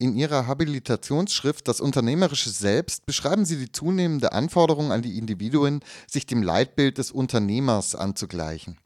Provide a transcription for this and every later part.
In Ihrer Habilitationsschrift Das unternehmerische Selbst beschreiben Sie die zunehmende Anforderung an die Individuen, sich dem Leitbild des Unternehmers anzugleichen.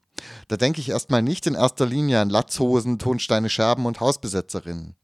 Da denke ich erstmal nicht in erster Linie an Latzhosen, Tonsteine Scherben und Hausbesetzerinnen.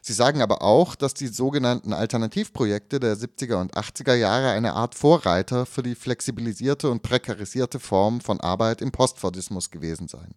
Sie sagen aber auch, dass die sogenannten Alternativprojekte der 70er und 80er Jahre eine Art Vorreiter für die flexibilisierte und prekarisierte Form von Arbeit im Postfordismus gewesen seien.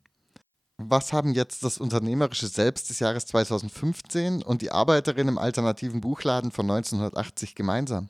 Was haben jetzt das unternehmerische Selbst des Jahres 2015 und die Arbeiterin im alternativen Buchladen von 1980 gemeinsam?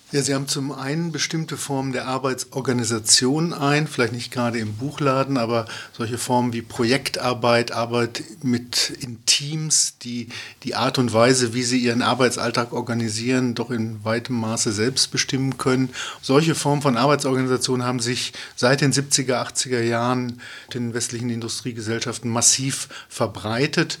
Ja, Sie haben zum einen bestimmte Formen der Arbeitsorganisation ein, vielleicht nicht gerade im Buchladen, aber solche Formen wie Projektarbeit, Arbeit mit in Teams, die die Art und Weise, wie sie ihren Arbeitsalltag organisieren, doch in weitem Maße selbst bestimmen können. Solche Formen von Arbeitsorganisation haben sich seit den 70er, 80er Jahren den westlichen Industriegesellschaften massiv verbreitet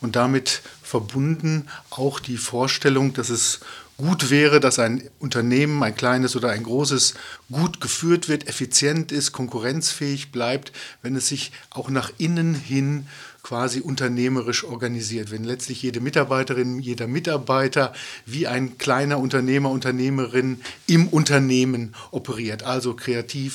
und damit verbunden auch die Vorstellung, dass es gut wäre, dass ein Unternehmen, ein kleines oder ein großes, gut geführt wird, effizient ist, konkurrenzfähig bleibt, wenn es sich auch nach innen hin quasi unternehmerisch organisiert. Wenn letztlich jede Mitarbeiterin, jeder Mitarbeiter wie ein kleiner Unternehmer, Unternehmerin im Unternehmen operiert, also kreativ,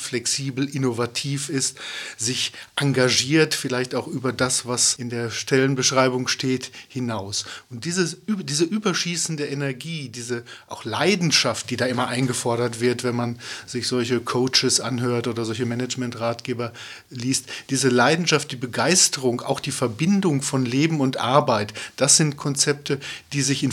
flexibel, innovativ ist, sich engagiert, vielleicht auch über das, was in der Stellenbeschreibung steht, hinaus. Und dieses, diese überschießende Energie, diese auch Leidenschaft, die da immer eingefordert wird, wenn man sich solche Coaches anhört oder solche Managementratgeber liest, diese Leidenschaft, die Begeisterung, auch die Verbindung von Leben und Arbeit, das sind Konzepte, die sich in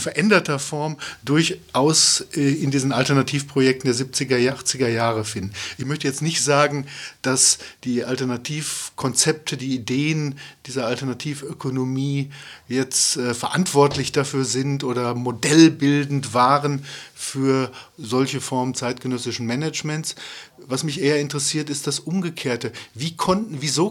veränderter Form durchaus äh, in diesen Alternativprojekten der 70er, 80er Jahre finden. Ich möchte jetzt nicht sagen, dass die Alternativkonzepte, die Ideen dieser Alternativökonomie jetzt äh, verantwortlich dafür sind oder modellbildend waren für solche Formen zeitgenössischen Managements. Was mich eher interessiert, ist das Umgekehrte. Wie konnten, wieso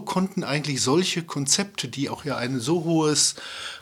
konnten eigentlich solche Konzepte, die auch ja ein so hohes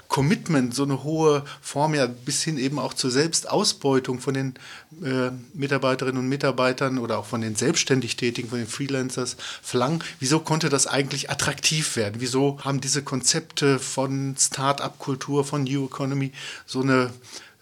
Commitment, so eine hohe Form ja bis hin eben auch zur Selbstausbeutung von den äh, Mitarbeiterinnen und Mitarbeitern oder auch von den selbstständig Tätigen, von den Freelancers verlangen. Wieso konnte das eigentlich attraktiv werden? Wieso haben diese Konzepte von Start-up-Kultur, von New Economy so eine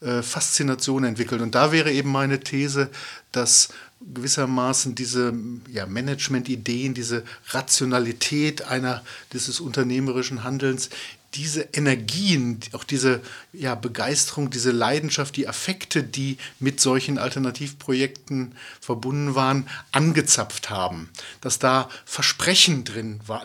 äh, Faszination entwickelt. Und da wäre eben meine These, dass gewissermaßen diese ja, Management-Ideen, diese Rationalität einer, dieses unternehmerischen Handelns diese Energien, auch diese ja, Begeisterung, diese Leidenschaft, die Affekte, die mit solchen Alternativprojekten verbunden waren, angezapft haben. Dass da Versprechen drin war,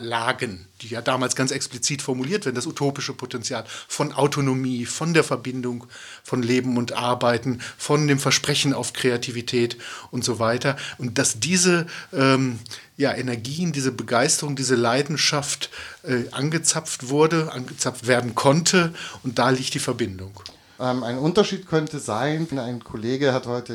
lagen, die ja damals ganz explizit formuliert werden, das utopische Potenzial von Autonomie, von der Verbindung von Leben und Arbeiten, von dem Versprechen auf Kreativität und so weiter. Und dass diese ähm, ja, Energien, diese Begeisterung, diese Leidenschaft äh, angezapft wurde, angezapft werden konnte und da liegt die Verbindung. Ähm, ein Unterschied könnte sein, ein Kollege hat heute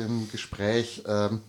im Gespräch ähm,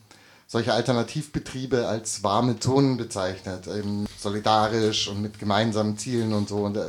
solche Alternativbetriebe als warme Zonen bezeichnet, eben solidarisch und mit gemeinsamen Zielen und so. Und äh,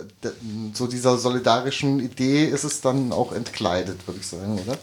so dieser solidarischen Idee ist es dann auch entkleidet, würde ich sagen, oder?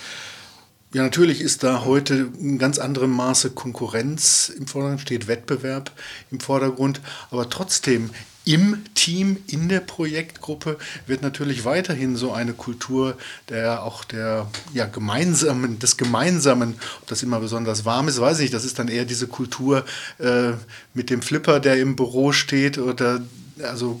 Ja, natürlich ist da heute in ganz anderem Maße Konkurrenz im Vordergrund, steht Wettbewerb im Vordergrund, aber trotzdem im Team, in der Projektgruppe wird natürlich weiterhin so eine Kultur der auch der ja, gemeinsamen, des Gemeinsamen, ob das immer besonders warm ist, weiß ich nicht. Das ist dann eher diese Kultur äh, mit dem Flipper, der im Büro steht oder also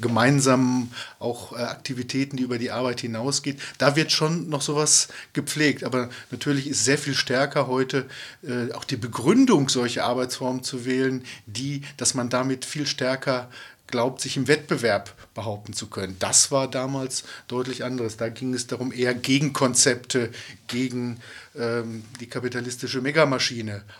gemeinsam auch äh, Aktivitäten, die über die Arbeit hinausgeht. Da wird schon noch sowas gepflegt. Aber natürlich ist sehr viel stärker heute äh, auch die Begründung, solche Arbeitsformen zu wählen, die, dass man damit viel stärker glaubt, sich im Wettbewerb behaupten zu können. Das war damals deutlich anderes. Da ging es darum, eher Gegenkonzepte gegen ähm, die kapitalistische Megamaschine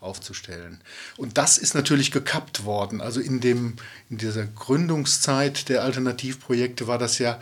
aufzustellen. Und das ist natürlich gekappt worden. Also in, dem, in dieser Gründungszeit der Alternativprojekte war das ja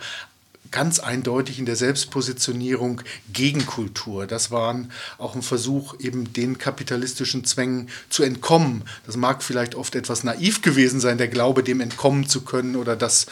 ganz eindeutig in der Selbstpositionierung gegen Kultur. Das war auch ein Versuch, eben den kapitalistischen Zwängen zu entkommen. Das mag vielleicht oft etwas naiv gewesen sein, der Glaube, dem entkommen zu können oder das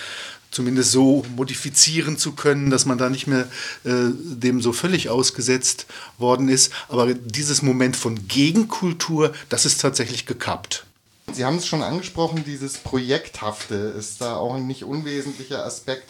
zumindest so modifizieren zu können, dass man da nicht mehr äh, dem so völlig ausgesetzt worden ist. Aber dieses Moment von Gegenkultur, das ist tatsächlich gekappt. Sie haben es schon angesprochen, dieses Projekthafte ist da auch ein nicht unwesentlicher Aspekt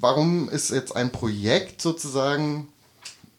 warum ist jetzt ein Projekt sozusagen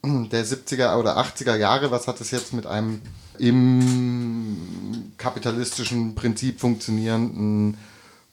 der 70er oder 80er Jahre, was hat es jetzt mit einem im kapitalistischen Prinzip funktionierenden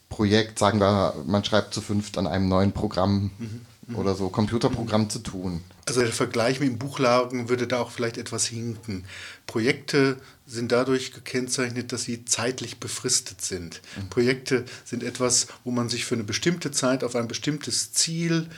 Projekt, sagen wir, man schreibt zu fünft an einem neuen Programm mhm. oder so, Computerprogramm mhm. zu tun. Also der Vergleich mit dem Buchladen würde da auch vielleicht etwas hinken. Projekte sind dadurch gekennzeichnet, dass sie zeitlich befristet sind. Mhm. Projekte sind etwas, wo man sich für eine bestimmte Zeit auf ein bestimmtes Ziel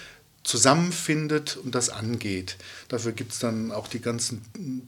zusammenfindet und das angeht. Dafür gibt es dann auch die ganzen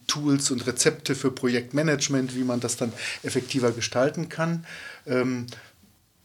Tools und Rezepte für Projektmanagement, wie man das dann effektiver gestalten kann. Ähm,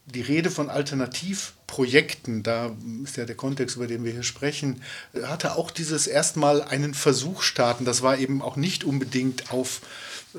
die Rede von Alternativprojekten, da ist ja der Kontext, über den wir hier sprechen, hatte auch dieses erstmal einen Versuch starten. Das war eben auch nicht unbedingt auf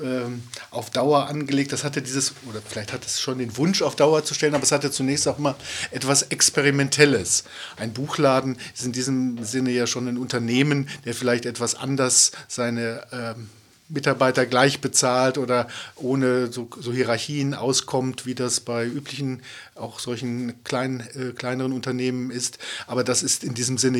ähm, auf Dauer angelegt. Das hatte dieses, oder vielleicht hat es schon den Wunsch auf Dauer zu stellen, aber es hatte zunächst auch mal etwas Experimentelles. Ein Buchladen ist in diesem Sinne ja schon ein Unternehmen, der vielleicht etwas anders seine ähm, Mitarbeiter gleich bezahlt oder ohne so, so, Hierarchien auskommt, wie das bei üblichen, auch solchen kleinen, äh, kleineren Unternehmen ist. Aber das ist in diesem Sinne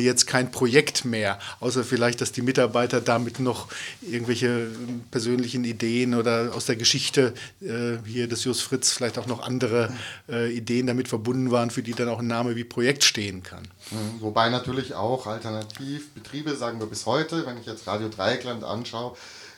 jetzt kein Projekt mehr, außer vielleicht, dass die Mitarbeiter damit noch irgendwelche ähm, persönlichen Ideen oder aus der Geschichte äh, hier des Jus Fritz vielleicht auch noch andere äh, Ideen damit verbunden waren, für die dann auch ein Name wie Projekt stehen kann. Mhm. Wobei natürlich auch Alternativbetriebe, sagen wir bis heute, wenn ich jetzt Radio Dreieckland anschaue,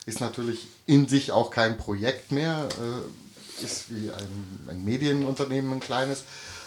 ist natürlich in sich auch kein Projekt mehr, äh, ist wie ein, ein, Medienunternehmen, ein kleines,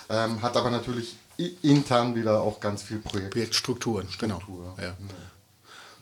ähm, hat aber natürlich intern wieder auch ganz viel Projekt Projektstrukturen. Genau. Struktur. Genau. Ja.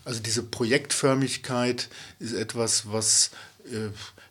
Also diese Projektförmigkeit ist etwas, was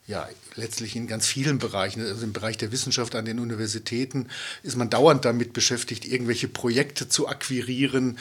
ja, letztlich in ganz vielen Bereichen, also im Bereich der Wissenschaft an den Universitäten, ist man dauernd damit beschäftigt, irgendwelche Projekte zu akquirieren,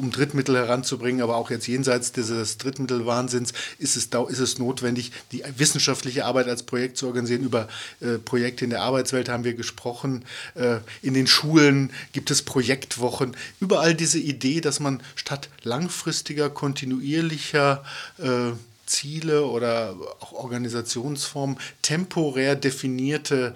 um Drittmittel heranzubringen. Aber auch jetzt jenseits dieses Drittmittelwahnsinns ist es, ist es notwendig, die wissenschaftliche Arbeit als Projekt zu organisieren. Über äh, Projekte in der Arbeitswelt haben wir gesprochen. Äh, in den Schulen gibt es Projektwochen. Überall diese Idee, dass man statt langfristiger, kontinuierlicher äh, Ziele oder auch Organisationsformen temporär definierte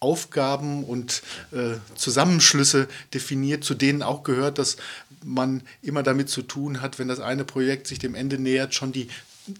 Aufgaben und äh, Zusammenschlüsse definiert, zu denen auch gehört, dass man immer damit zu tun hat, wenn das eine Projekt sich dem Ende nähert, schon die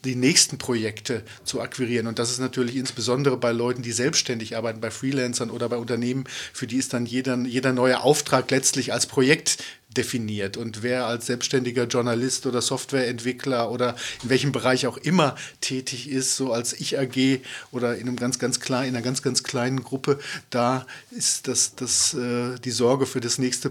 die nächsten Projekte zu akquirieren. Und das ist natürlich insbesondere bei Leuten, die selbstständig arbeiten, bei Freelancern oder bei Unternehmen, für die ist dann jeder, jeder neue Auftrag letztlich als Projekt definiert. Und wer als selbstständiger Journalist oder Softwareentwickler oder in welchem Bereich auch immer tätig ist, so als Ich AG oder in einem ganz, ganz kleinen, in einer ganz, ganz kleinen Gruppe, da ist das, das, äh, die Sorge für das nächste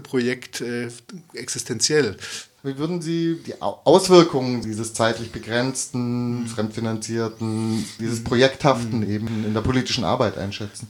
Projekt äh, existenziell. Wie würden Sie die Auswirkungen dieses zeitlich begrenzten, mhm. fremdfinanzierten, dieses mhm. Projekthaften mhm. eben in der politischen Arbeit einschätzen?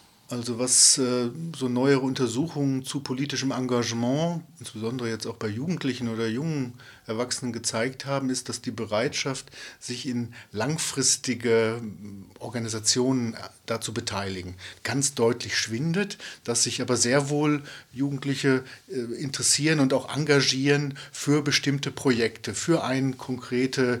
Also was äh, so neuere Untersuchungen zu politischem Engagement, insbesondere jetzt auch bei Jugendlichen oder jungen Erwachsenen gezeigt haben, ist, dass die Bereitschaft, sich in langfristige hm, Organisationen äh, dazu beteiligen, ganz deutlich schwindet, dass sich aber sehr wohl Jugendliche äh, interessieren und auch engagieren für bestimmte Projekte, für eine konkrete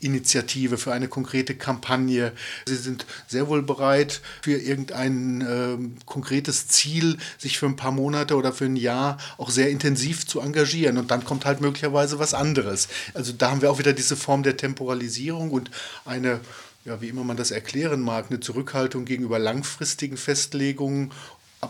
Initiative, für eine konkrete Kampagne. Sie sind sehr wohl bereit, für irgendein äh, konkretes Ziel sich für ein paar Monate oder für ein Jahr auch sehr intensiv zu engagieren. Und dann kommt halt möglicherweise was anderes. Also da haben wir auch wieder diese Form der Temporalisierung und eine ja, wie immer man das erklären mag, eine Zurückhaltung gegenüber langfristigen Festlegungen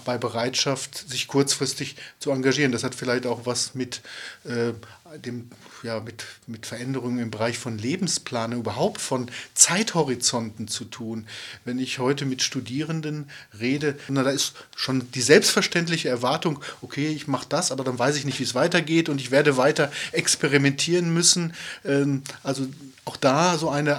bei Bereitschaft, sich kurzfristig zu engagieren. Das hat vielleicht auch was mit äh, dem, ja, mit, mit Veränderungen im Bereich von Lebensplanung, überhaupt von Zeithorizonten zu tun. Wenn ich heute mit Studierenden rede, na, da ist schon die selbstverständliche Erwartung, okay, ich mache das, aber dann weiß ich nicht, wie es weitergeht und ich werde weiter experimentieren müssen. Ähm, also auch da so eine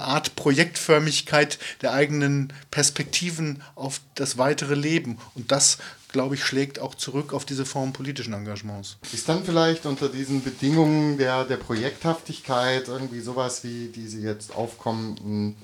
Art Projektförmigkeit der eigenen Perspektiven auf das weitere Leben. Und das glaube ich, schlägt auch zurück auf diese Form politischen Engagements. Ist dann vielleicht unter diesen Bedingungen der, der Projekthaftigkeit irgendwie sowas wie diese jetzt aufkommenden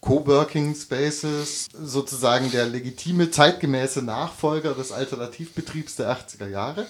Coworking Spaces sozusagen der legitime, zeitgemäße Nachfolger des Alternativbetriebs der 80er Jahre?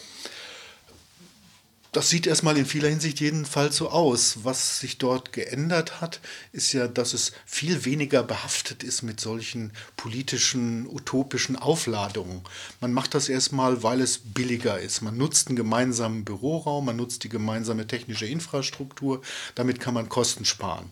Das sieht erstmal in vieler Hinsicht jedenfalls so aus. Was sich dort geändert hat, ist ja, dass es viel weniger behaftet ist mit solchen politischen, utopischen Aufladungen. Man macht das erstmal, weil es billiger ist. Man nutzt einen gemeinsamen Büroraum, man nutzt die gemeinsame technische Infrastruktur, damit kann man Kosten sparen.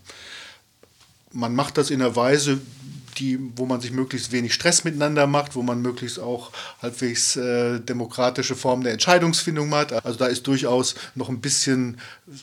Man macht das in einer Weise, die, wo man sich möglichst wenig Stress miteinander macht, wo man möglichst auch halbwegs äh, demokratische Formen der Entscheidungsfindung hat. Also da ist durchaus noch ein bisschen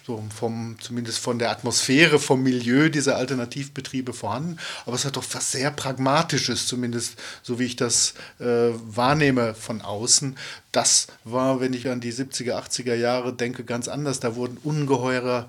so vom, zumindest von der Atmosphäre, vom Milieu dieser Alternativbetriebe vorhanden. Aber es hat doch was sehr Pragmatisches, zumindest so wie ich das äh, wahrnehme von außen. Das war, wenn ich an die 70er, 80er Jahre denke, ganz anders. Da wurden ungeheure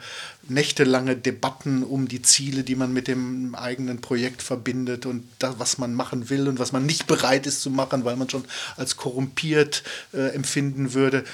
nächtelange Debatten um die Ziele, die man mit dem eigenen Projekt verbindet und das, was man machen will und was man nicht bereit ist zu machen, weil man schon als korrumpiert äh, empfinden würde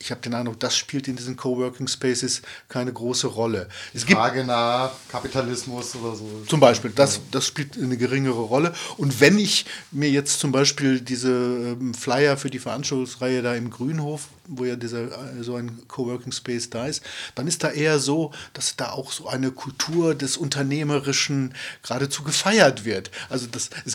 ich habe den Eindruck, das spielt in diesen Coworking Spaces keine große Rolle. Es Frage nach Kapitalismus oder so. Zum Beispiel, das, das spielt eine geringere Rolle. Und wenn ich mir jetzt zum Beispiel diese ähm, Flyer für die Veranstaltungsreihe da im Grünhof wo ja dieser, äh, so ein Coworking Space da ist, dann ist da eher so, dass da auch so eine Kultur des Unternehmerischen geradezu gefeiert wird. Also das, es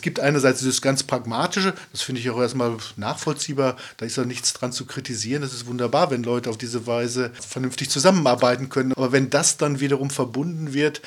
gibt einerseits dieses ganz Pragmatische, das finde ich auch erstmal nachvollziehbar, da ist ja nichts dran zu kritisieren, das ist wunderbar, wenn Leute auf diese Weise vernünftig zusammenarbeiten können. Aber wenn das dann wiederum verbunden wird,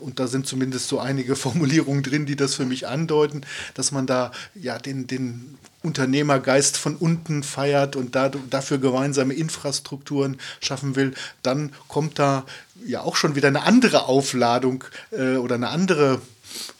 und da sind zumindest so einige Formulierungen drin, die das für mich andeuten, dass man da ja den, den Unternehmergeist von unten feiert und dafür gemeinsame Infrastrukturen schaffen will, dann kommt da ja auch schon wieder eine andere Aufladung äh, oder eine andere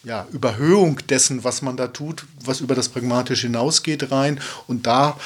ja, Überhöhung dessen, was man da tut, was über das Pragmatische hinausgeht, rein. Und da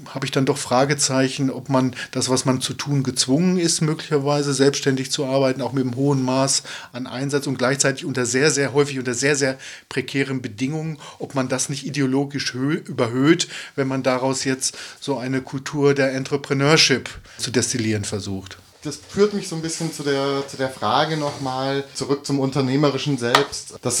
habe ich dann doch Fragezeichen, ob man das, was man zu tun gezwungen ist, möglicherweise selbstständig zu arbeiten, auch mit einem hohen Maß an Einsatz und gleichzeitig unter sehr, sehr häufig unter sehr, sehr prekären Bedingungen, ob man das nicht ideologisch überhöht, wenn man daraus jetzt so eine Kultur der Entrepreneurship zu destillieren versucht das führt mich so ein bisschen zu der, zu der Frage nochmal zurück zum Unternehmerischen selbst, dass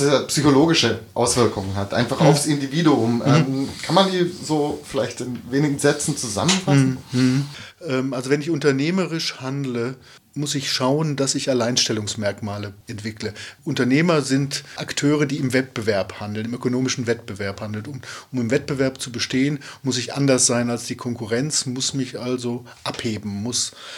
er psychologische Auswirkungen hat, einfach mhm. aufs Individuum. Mhm. Ähm, kann man die so vielleicht in wenigen Sätzen zusammenfassen? Mhm. mhm. Ähm, also wenn ich unternehmerisch handle, muss ich schauen, dass ich Alleinstellungsmerkmale entwickle. Unternehmer sind Akteure, die im Wettbewerb handeln, im ökonomischen Wettbewerb handeln. Um, um, im Wettbewerb zu bestehen, muss ich anders sein als die Konkurrenz, muss mich also abheben, muss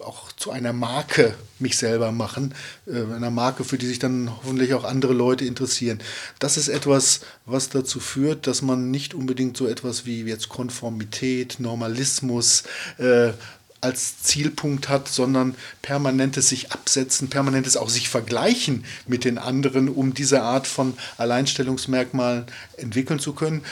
auch zu einer Marke mich selber machen, äh, einer Marke, für die sich dann hoffentlich auch andere Leute interessieren. Das ist etwas, was dazu führt, dass man nicht unbedingt so etwas wie jetzt Konformität, Normalismus, äh, als Zielpunkt hat, sondern permanentes sich absetzen, permanentes auch sich vergleichen mit den anderen, um diese Art von Alleinstellungsmerkmalen entwickeln zu können.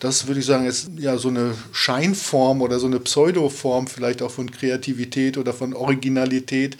Das würde ich sagen, ist ja so eine Scheinform oder so eine Pseudoform vielleicht auch von Kreativität oder von Originalität,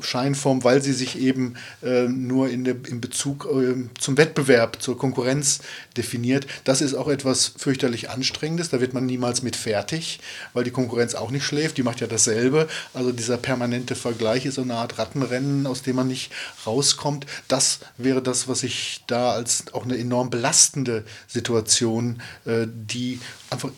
Scheinform, weil sie sich eben äh, nur in, de, in Bezug äh, zum Wettbewerb, zur Konkurrenz definiert. Das ist auch etwas fürchterlich Anstrengendes. Da wird man niemals mit fertig, weil die Konkurrenz auch nicht schläft. Die macht ja dasselbe. Also dieser permanente Vergleich ist so eine Art Rattenrennen, aus dem man nicht rauskommt. Das wäre das, was ich da als auch eine enorm belastende Situation, äh, die einfach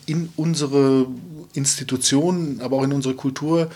in unsere Institutionen, aber auch in unsere Kultur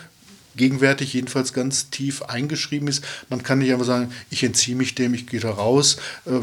gegenwärtig jedenfalls ganz tief eingeschrieben ist. Man kann nicht einfach sagen, ich entziehe mich dem, ich gehe da raus. Äh,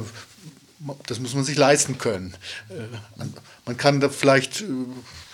das muss man sich leisten können. Äh, man kann da vielleicht äh,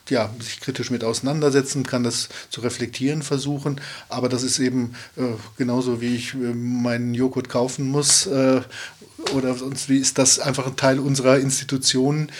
ja, sich kritisch mit auseinandersetzen, kann das zu reflektieren versuchen, aber das ist eben genauso wie ich meinen Joghurt kaufen muss oder sonst wie ist das einfach ein Teil unserer Institutionen,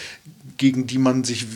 gegen die man sich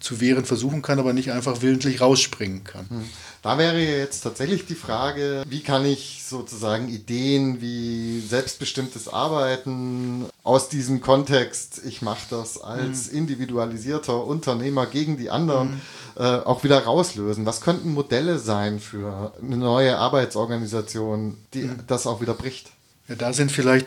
zu wehren versuchen kann, aber nicht einfach willentlich rausspringen kann. Hm. Da wäre jetzt tatsächlich die Frage, wie kann ich sozusagen Ideen wie selbstbestimmtes Arbeiten aus diesem Kontext, ich mache das als hm. individualisierter Unternehmer gegen die anderen, mhm. äh, auch wieder rauslösen. Was könnten Modelle sein für eine neue Arbeitsorganisation, die mhm. das auch wieder bricht? Ja, da sind vielleicht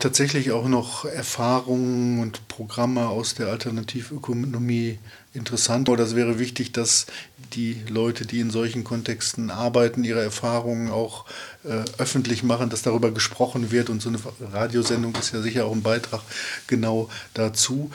tatsächlich auch noch Erfahrungen und Programme aus der Alternativökonomie interessant. Oder es wäre wichtig, dass die Leute, die in solchen Kontexten arbeiten, ihre Erfahrungen auch äh, öffentlich machen, dass darüber gesprochen wird. Und so eine Radiosendung ist ja sicher auch ein Beitrag genau dazu.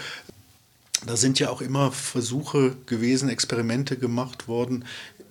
Da sind ja auch immer Versuche gewesen, Experimente gemacht worden,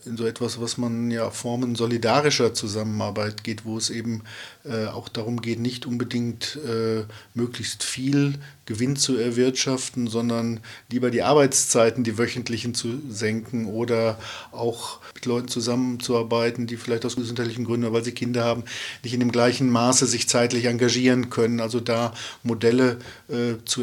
in so etwas, was man ja Formen solidarischer Zusammenarbeit geht, wo es eben äh, auch darum geht, nicht unbedingt äh, möglichst viel Gewinn zu erwirtschaften, sondern lieber die Arbeitszeiten, die wöchentlichen zu senken oder auch mit Leuten zusammenzuarbeiten, die vielleicht aus gesundheitlichen Gründen, weil sie Kinder haben, nicht in dem gleichen Maße sich zeitlich engagieren können. Also da Modelle äh, zu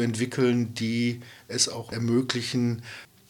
entwickeln, die es auch ermöglichen,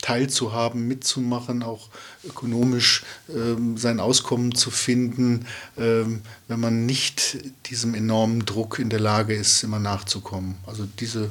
teilzuhaben, mitzumachen, auch ökonomisch ähm, sein Auskommen zu finden, ähm, wenn man nicht diesem enormen Druck in der Lage ist, immer nachzukommen. Also diese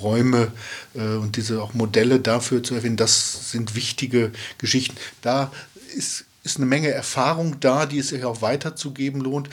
Räume äh, und diese auch Modelle dafür zu erfinden, das sind wichtige Geschichten. Da ist, ist eine Menge Erfahrung da, die es sich auch weiterzugeben lohnt.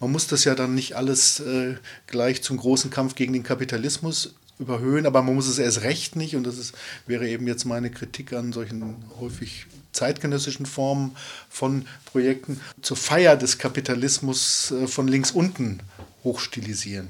Man muss das ja dann nicht alles äh, gleich zum großen Kampf gegen den Kapitalismus überhöhen, aber man muss es erst recht nicht. Und das ist, wäre eben jetzt meine Kritik an solchen häufig zeitgenössischen Formen von Projekten zur Feier des Kapitalismus äh, von links unten hochstilisieren.